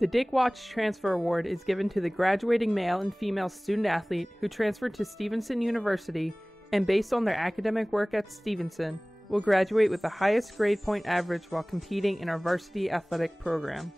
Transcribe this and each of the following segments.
The Dick Watts Transfer Award is given to the graduating male and female student athlete who transferred to Stevenson University and, based on their academic work at Stevenson, will graduate with the highest grade point average while competing in our varsity athletic program.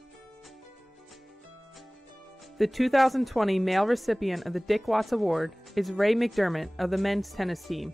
The 2020 male recipient of the Dick Watts Award is Ray McDermott of the men's tennis team.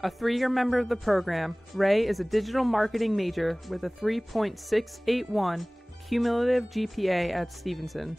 A three year member of the program, Ray is a digital marketing major with a 3.681 cumulative GPA at Stevenson.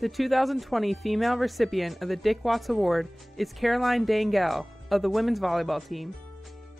The 2020 female recipient of the Dick Watts Award is Caroline Dangel of the women's volleyball team.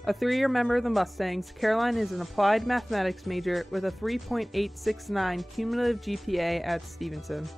A three year member of the Mustangs, Caroline is an applied mathematics major with a 3.869 cumulative GPA at Stevenson.